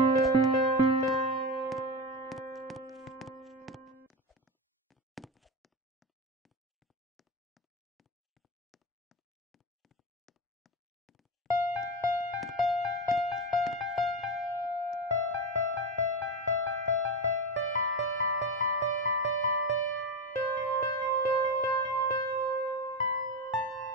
う